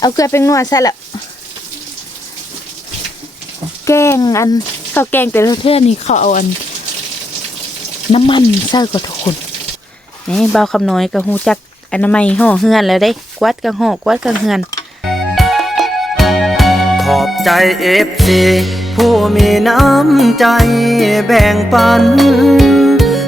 เอาเกลือเป็นนัวใส่แล้วแกงอันข้าวแกงแต่ละเทื่อนี่เขาเอาอัน น้ำมันใส่ก็ทุกคนนี่เบาคำน้อยก็ฮู้จักอนามัยห่อเฮือนแล้วได้กวัดกังห่อกวัดกังเฮือน ขอบใจเอฟซีผู้มีน้ำใจแบ่งปัน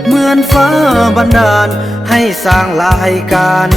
เหมือนฟ้าบันดาลให้สร้างรายการ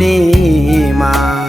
นี้มา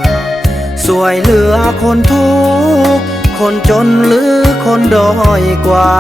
สวยเหลือคนทุกข์คนจนหรือคนด้อยกว่า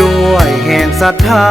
ด้วยแห่งศรัทธา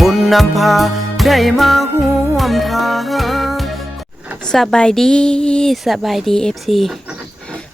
บุญนำพาได้มาห่วมทางสบายดีสบายดีเอฟซี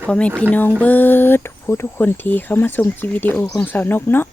พ่อแม่พี่น้องเบิร์ดทุกผู้ทุกคนที่เข้ามาชมคลิปวิดีโอของสาวนกเนาะ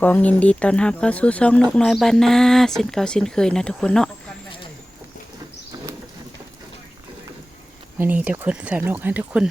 กองยินดีตอนรับเข้าสู่ช่องนกน้อยบ้านนาเส้นเก่าเส้นเคยนะทุกคนเนาะ วันนี้ทุกคนสาวนกให้ทุกคน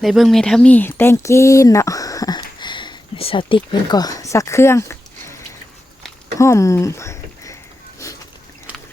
ได้เบิ่งเมทามีแต่งกินเนาะสาวติ๊กเพิ่นก็ซักเครื่องหอม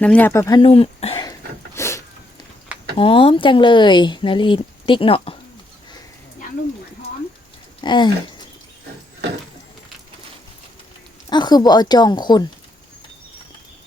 น้ำยาประพนุ่มหอมจังเลยนาลีติ๊กเนาะยางนุ่มหอมเอออ้าวคือบ่เอาจองคน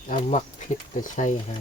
เอามักพิษไปใช้ให้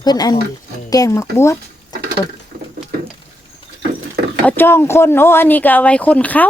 เพื่อนอันใช้แกงมักบวบคน เอาจองคนโอ้อันนี้ก็เอาไว้คนเข้า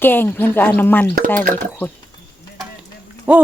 แกงเพื่อนก็เอาน้ำมันใส่เลยทุกคน โอ้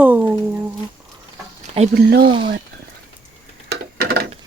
ไอ้บุญรอด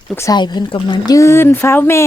ลูกชายเพิ่นกำลังยืนเฝ้าแม่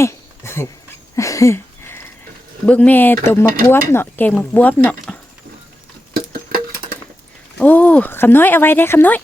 เบิ่งแม่ต้มมักบวบเนาะแกงมักบวบเนาะโอ้ คำน้อยเอาไว้ได้คำน้อย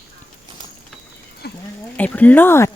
ไอ้บุญรอด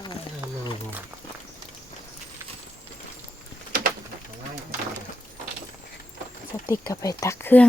สติกก็ไปตักเครื่อง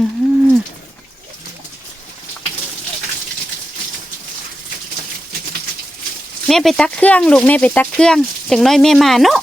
แม่ไปตักเครื่องลูกแม่ไปตักเครื่องจังน้อยแม่มาเนาะ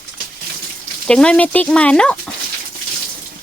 จังน้อยแม่ติ๊กมาเนาะ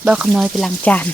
เบาคำน้อยไปล้างจาน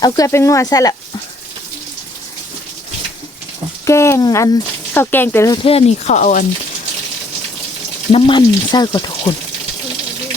เอาเกลือเป็นนัวใส่ละแกง อันข้าวแกงแต่ละเทื่อนี่เขาเอาอัน น้ำมันใส่ก็ทุกคน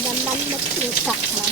น้ำมันมันคือสักมัน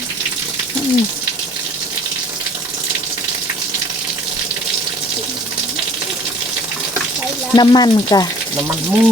ใช้แล้วน้ำมันกะน้ำมันหมู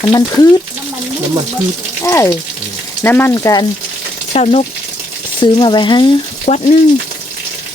น้ำมันพืชน้ำมันน้ำมันพืชเออน้ำมันกันสาวนกซื้อมาไว้ให้กวัดหนึง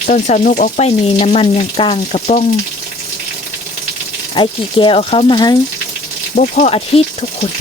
ตอนสาวนกออกไปนี่น้ำมันยังกลางกระป้อง ไอ้กี่แกเอาเข้ามาให้บ่พออาทิตย์ทุกคน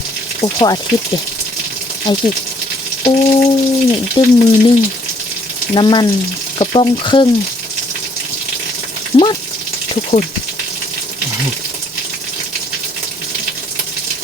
บ่พออาทิตย์เด้ไอ้กี่โอ้ยอย่างตึ้มมือหนึงน้ำมันกระป้องครึ่งหมดทุกคน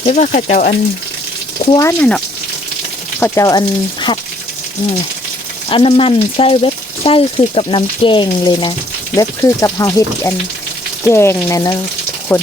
เรียกว่าเขาเจ้าอันคว้านน่ะเนาะเขาเจ้าอันผัดอาน้ำมันใส่เว็บใส่คือกับน้ำแกงเลยนะเว็บคือกับเฮาเฮ็ดอันแกงนะเนาะทุกคน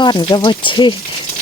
ซ่อนก็บ่ชื่อ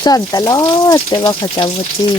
ซ่อนตลอด แต่ว่าเขาจ้าบ่ชื่อ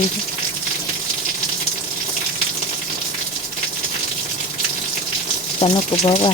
สนุกก็บอกว่า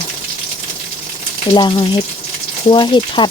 เวลาเราเฮ็ดคั่วเฮ็ดผัด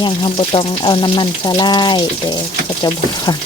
อย่างทำบ่ต้องเอาน้ำมันสลายเดี๋ยวเขาจะบอกฟัง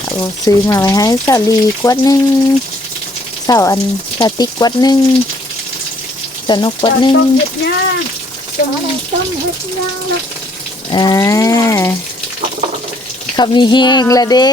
เอาซื้อมาไว้ให้สาลีกวดหนึ่งเสาอันสาติกวดหนึ่งสนกกวดหนึ่ง ต้มเห็ดย่างต้มเห็ดย่างแล้วอ่าเขามีเฮงละเด้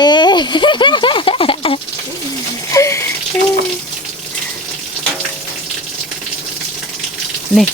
นี่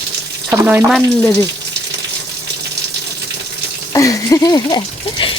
คำน้อยมั่นเลยดิ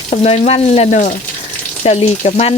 คำน้อยมั่นละเนอะเจ้าลีกับมัน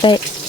ไป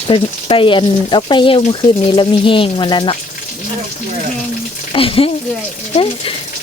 ไปไปอันออกไปเที่ยวเมื่อคืนนี้แล้วมีเฮงมาแล้วเนาะ เรื่อย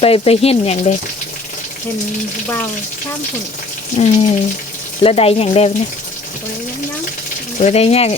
ไปไปเห็นอย่างเดเห็นเบาข้ามผุนเออแล้วใดอย่างเดเนี่ยโอ้ยยังยังเออได้ยัง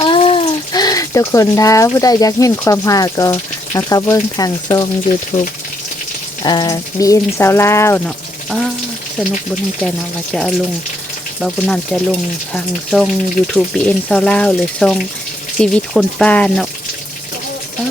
อ้าทุกคนถ้าผู้ใดอยากเห็นความหาก็นะคะเบิ่งทางช่อง YouTube อ่า BN สาวลาวเนาะอ้าสนุกบนในใจเนาะว่าจะเอาลงเราบุญนำจะลงทางช่อง YouTube BN เซาลาวหรือช่อง ชีวิตคนป้าเนาะเอ้า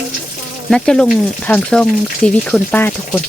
น่าจะลงทางช่องชีวิตคนป้าทุกคน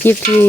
คลิปที่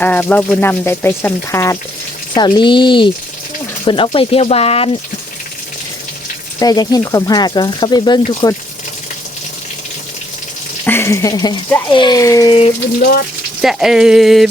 อ่าบ่าวบุญนำได้ไปสัมภาษณ์สาวลี่เพิ่นออกไปเที่ยวบ้าน แต่อยากเห็นความหาก็เข้าไปเบิ่งทุกคนจะเอบุญรอดจะเอ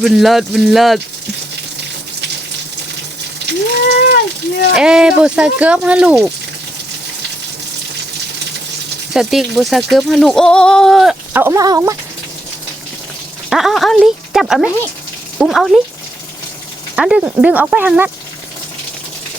บุญรอดบุญรอดเอ้บุษาเกิบฮะลูก สติกบุษาเกิบฮะลูกโอ้เอาออกมาเอาออกมาเอาเอาเอาลิจับเอาไหมอุ้มเอาลิเอาดึงดึงออกไปทางนั้น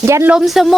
ยันลมสโม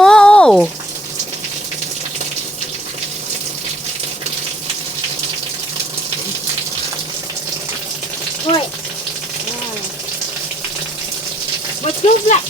โอ้ยมาจุบแหละ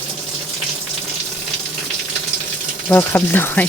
บอคำน้อย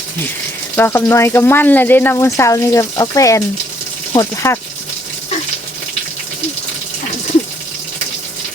บอคำน้อยก็มั่นเลยได้นำมือเสานี่กับออกไปอันหดผัก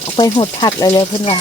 ออกไปหดผักเลยเลยเพื่อนว่า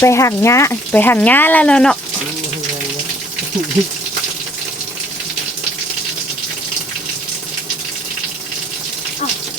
ไปหักงาไปหักงาแล้วเนาะเนาะ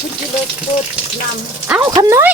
คุณจะเลิกพูดนเอ้าคำน้อย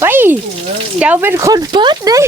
ไป เจ้าเป็นคนเปิดเด้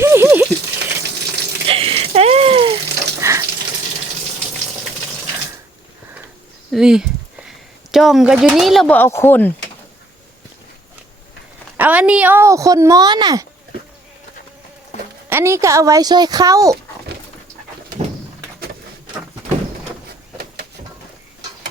เอ้อ นี่จ้องกันอยู่นี่เราบอกเอาคน เอาอันนี้โอ้คนม้อนน่ะ อันนี้ก็เอาไว้ช่วยเข้า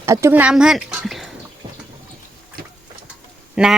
เอาจุ่มน้ำฮั่นนา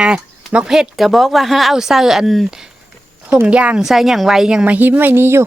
มักเพชรก็บอกว่าฮะเอาใส่อันหงยางใส่อย่างไวอยังมาหิ้มไว้นี้อยู่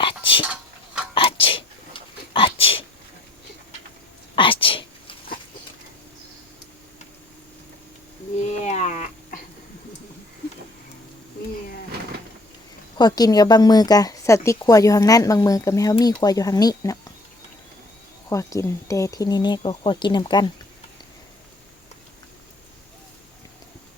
อาชิอาชิอาชิอาชิำเนี่ยเนี่ย ข วกินกับบางมือกับสติกขวอยู่ทางนั้นบางมือกับแม่เขามีขวอยู่ทางนี้เนาะขวกินแต่ที่นี่เนี่ยก็ขวกินนำกัน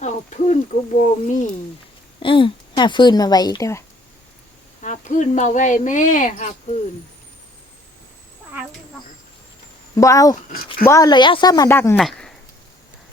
เอาพื้นกูโบมีอือหาฟืนมาไว้อีกได้ปะหาพื้นมาไว้แม่หาพื้นเอาบ่เอาบ่เอาเลยเอาซะมาดังน่ะ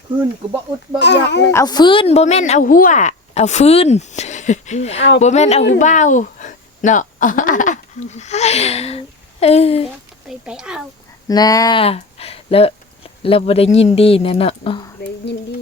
พื้นกูบ่อุดบ่อยากเลยเอาฟืนบ่แม่นเอาหัว เอาฟืนเอาบ่แม่นเอาหูเบ้าเนาะเออไปไปเอาน่าแล้วเราบ่ได้ยินดีนะเนาะได้ยินดี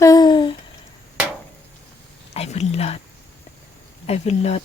เออไอ้บุญรอดไอ้บุญรอด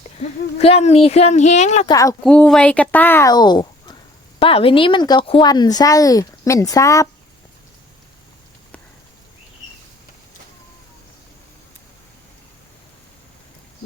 เครื่องนี้เครื่องแห้งแล้วก็เอากูไว้กระต้าโอ้ป้าไว้นี้มันก็ควันซะเออเหม็นซาบ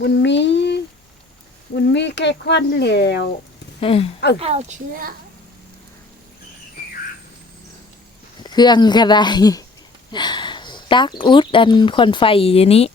บุญมี บุญมีแค่ควันแล้วเออเอาเชื้อ เครื่องกระไรตักอุดอันคนไฟอย่างนี้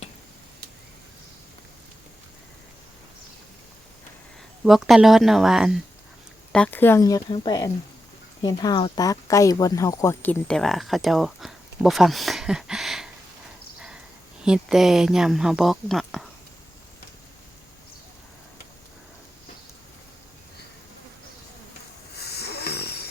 บอกตลอดนะว่าอันตักเครื่องเยอะทั้งไปอัน เห็นเฮาตักใกล้บนเฮาควรกินแต่ว่า เขาเจะบ่ฟังเฮ็ดแต่ยำเฮาบอกเนาะ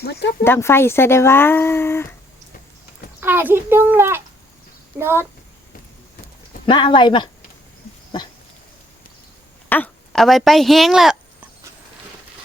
มาจับดังไฟใส่ได้ว่า อาทิตย์นึงแหละรถมาเอาไว้มามาเอาเอาไว้ไปแห้งแล้ว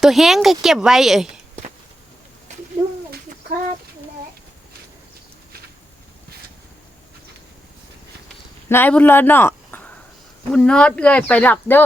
ตัวแห้งก็เก็บไว้เอ้ยดึงมันสิคาดแหละนายบุญรอดเนาะ บุญนอดเอ้ยไปหลับเด้อ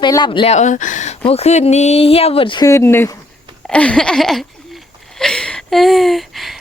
ไปหลับแล้วเออเมื่อคืนนี้เฮียบดคืนหนึ่งเออ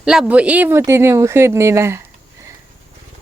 หลับบ่อิ่มมาตีหนึงเมื่อคืนนี้นะ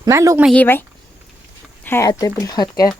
มาลูกมาฮีไว้ให้อาตัวบุญรอดกัน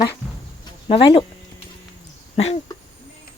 มามาไว้ลูกมา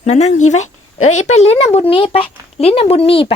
มานั่งฮีไว้เอ้ยไปลิ้นน้ำบุญมีไปลิ้นน้ำบุญมีไป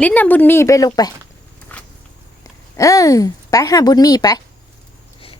ลิ้นน้ำบุญมีไปลูกไป เออไปหาบุญมีไป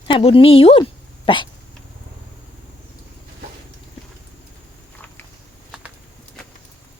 หาบุญมียุ่นไป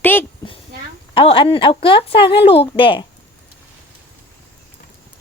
ติ๊กยังเอาอันเอาเกือบสร้างให้ลูกเด้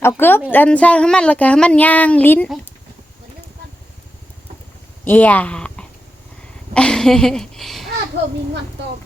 เอาเกือบอันสร้างให้มันแล้วก็ให้มันย่างลิ้นอย่าถ้าเธอมีเงินตบ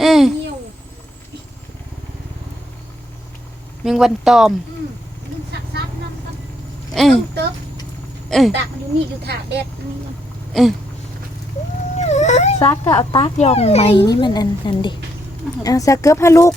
เออเหี่ยวแมงวันตอมอืมมึงสักซับน้ำกับเออเติบเออตากมันอยู่นี่อยู่ถาแดดนี่มัน ซักก็เอาตากยองไหมนี่มันอันนั้นดิเอาสักเกือบให้ลูก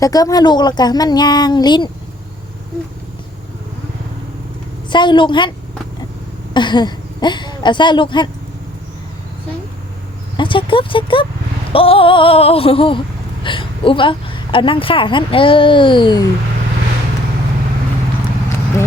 สักเกือบให้ลูกแล้วก็ให้มันย่างลิ้นใส่ลูกหันเอาใส่ลูกหันใช่เอาชักเกือบชักเกือบโอ้อุ้มเอาเอานั่งขาหันเออนี่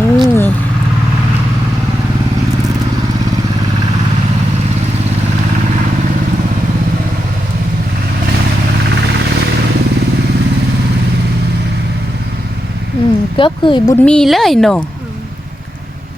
อืมเกือบคือบุญมีเลยเนาะอืม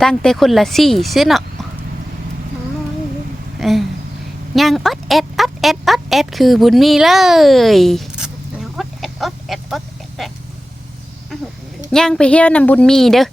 ตั้งแต่คนละสี่ซื้อเนาะน้อยอยู่เออย่างอดแอดอดแอดอดแอดคือบุญมีเลยยังอดแอดอดแอดอดแอดแอดย่างไปเที่ยวนำบุญมีเด้อ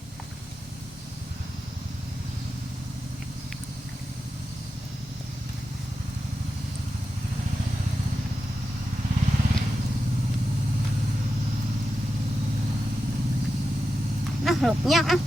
อะหลบยังอะ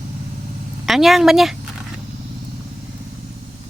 เอา ย่างบันเนี่ย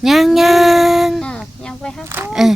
ย่างย่างอะยังไปฮะเออ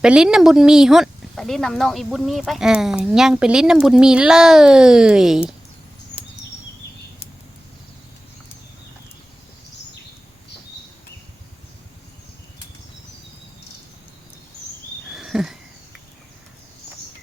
ไปลิ้นน้ำบุญมีหุ่นไปดินน้ำนองอีบุญมีไปเอ่อย่างไปลิ้นน้ำบุญมีเลย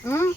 อืม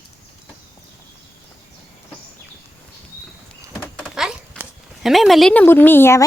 เห็นไห มมาลิ้นน้ำบุญมีอะไหม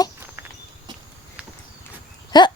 เฮ้อ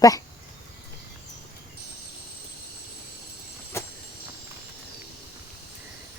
ไป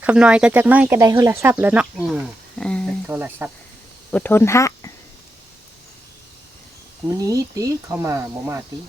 คำน้อยก็จักน้อยก็ได้โทรศัพท์แล้วเนาะอืมอ่าโทรศัพท์อดทนฮะมื้อนี้ติเข้ามาบ่มาติ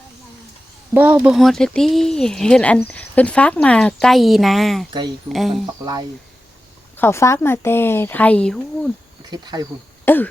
บ่บ่ฮอดเลยติเห็นอันเพิ่นฝากมาไกลนะไกลอยู่เออมันปักไล เขาฝากมาแต่ไทยฮู้นประเทศไทยพุ่นเออ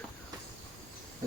เอ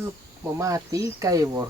อบ่มาติไกลบ่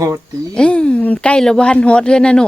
ฮอดติเออมันใกล้แล้วบ่ทันฮอดเทื่อนะหนู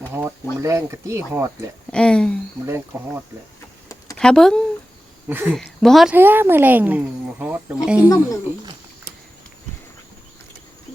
บ่ฮอดมื้อแรงก็ติฮอดแหละเออมื้อแรงก็ฮอดแหละหาเบิ่งบ่ฮอดเทื่อมื้อแรงอืน่ะ มบ่ฮอดเออกินนมหนึ่ง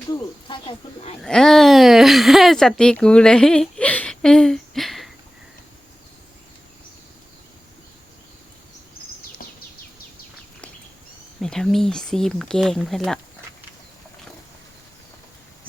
ดูถ้าใครคนไหนเออ สติกูเลยเออ ม่ถ้ามีซีมแกงเพิ่นละ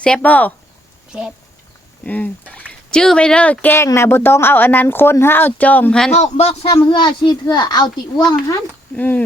เซฟบ่เจ็บอืมชื่อไปเด้อแกงนะบ่ต้องเอาอันนั้นคนฮะเอาจอมหันบอกบอกซ้ำเฮือชีเถื่อเอาติว่างหันอืม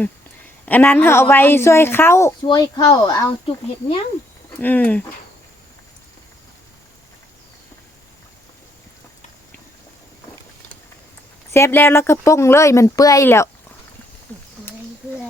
อันนั้นเขาเอาไว้ช่วยเข้าช่วยเข้าเอาจุกเห็ดยังอืมเซฟแล้วแล้วก็ปรุงเลยมันเปื่อยแล้ว เพื่อ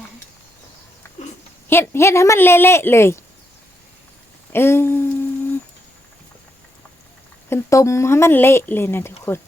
เฮ็ดเฮ็ดให้มันเละๆเลยเออเป็นต้มให้มันเละเลยนะทุกคน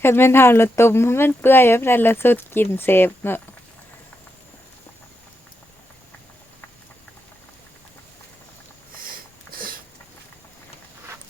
คันแม่นเฮาละต้มให้มันเปื่อยแบบนั้นละสุดกินเซฟเนาะ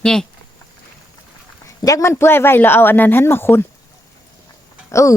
นี่ยักมันเปื่อยไว้แล้วเอาอันนั้นหันมาคนเออ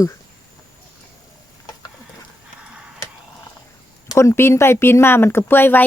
คนปีนไปปีนมามันก็เปื่อยไว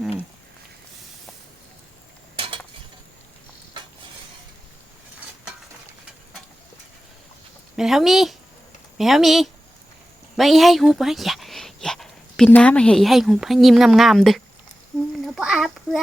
อืมแม่เท่ามีแม่เท่ามีมาอีให้หูปะอย่าอย่าปีนน้ำมาอย่าอีให้หูปะยิ้มงามๆเด้อแล้วก็อาบเพื่อ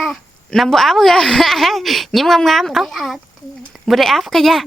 น้ำบ่อาบเพื่อยิ้มงามๆไม่เอ้าอาบบ่ได้อาบก็ย่า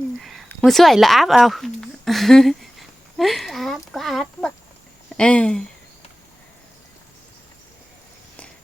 มือสวยแล้วอาบเอาเอาบก็อาบบักเออ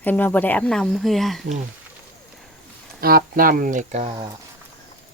เห็นว่าบ่ได้อาบน้ำเฮืออืมอาบน้ำนี่ก็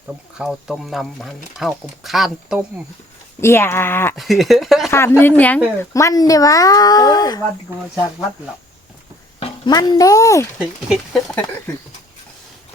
ต้มข้าวต้มน้ำหันเฮาก็ข้านต้มอย่าทานนิดยัง มันเด้วะเอ้ยวัดก็บ่ชักวัดหรอกมันเด้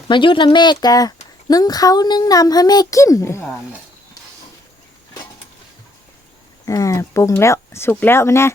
มายุดนะแม่กะนึ่งเขาวนึ่งน้ำให้แม่กินเมื่อวานน่ะ อ่าปรุงแล้วสุกแล้วมันนะ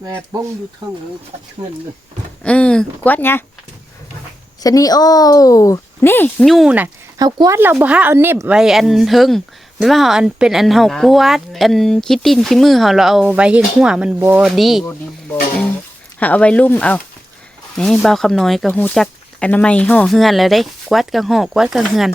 แม่ป้งอยู่เทึงเลยปัดเงินเลยเออกวาดไงชะนีโอนี่ยูน่ะเฮากวาดเราบ่ฮาเอาเน็บไว้อันเฮิงไม่ว่าเฮาอันเป็นอันเฮากวาด อันขี้ตีนขี้มือเฮาเราเอาไว้เฮ็ดหัวมันบ่ดีโบดีบ่หาเอาไว้ลุ่มเอานี่เบาคำน้อยก็ฮู้จักอนามัยห่อเฮือนแล้วได้กวาดกังห่อกวาดกังเฮือน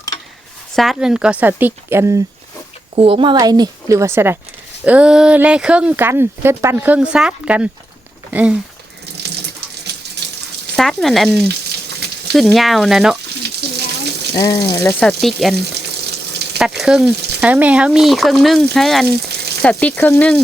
ซาดมันก็สติกอัน กูออกมาไว้นี่ หรือว่าซะไดเออแลเครื่องกันเฮ็ดปันเครื่องซาดกันเออซาดมันอันขึ้นยาวนะเนาะเออแล้วสติกอันตัดเครื่องให้แม่เฮามีเครื่องหนึงให้อันสติกเครื่องหนึง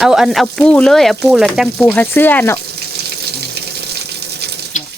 เอาอันเอาปูเลยเอาปูแล้วจังปูหาเสื้อเนาะ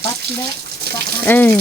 ปัดแล้วเออ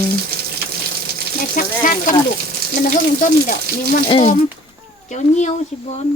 แม่ชักชักกันดุมันเพิ่งต้นเดี๋ยวมีมันเอต้อม เจ้าเหนียวสิบอน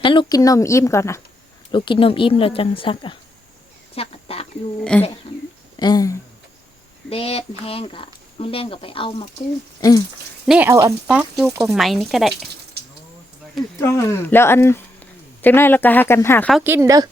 ให้ลูกกินนมอิ่มก่อนนะลูกกินนมอิ่มแล้วจังซักอะชักกระตากอยู่เออแบะหันเออแดดแห้งกะมันแดงก็ไปเอามากู้เออนี่เอาอันปักอยู่กองไม้นี่ก็ได้ แล้วอันจังน้อยเราก็หากันหาข้าวกินเด้อ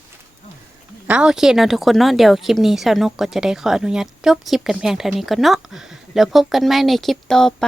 เอาโอเคเนาะทุกคนเนาะเดี๋ยวคลิปนี้สาวนกก็จะได้ขออนุญาตจบคลิปกันเพียงเท่านี้ก่อนเนาะแล้วพบกันใหม่ในคลิปต่อไป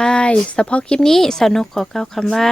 เฉพาะคลิปนี้สาวนกขอกล่าวคำว่า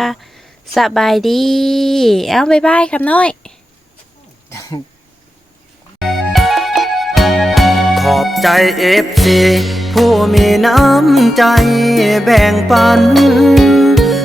สบายดี เอาบายบายคำน้อย ขอบใจเอฟซีผู้มีน้ำใจแบ่งปัน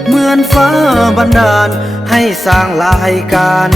เหมือนฟ้าบันดาล ให้สร้างรายการ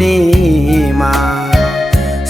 นี้มา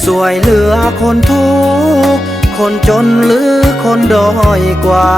สวยเหลือคนทุกข์คนจนหรือคนด้อยกว่า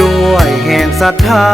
ด้วยแห่งศรัทธา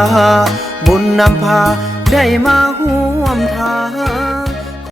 บุญนำพา ได้มาห่วมทาง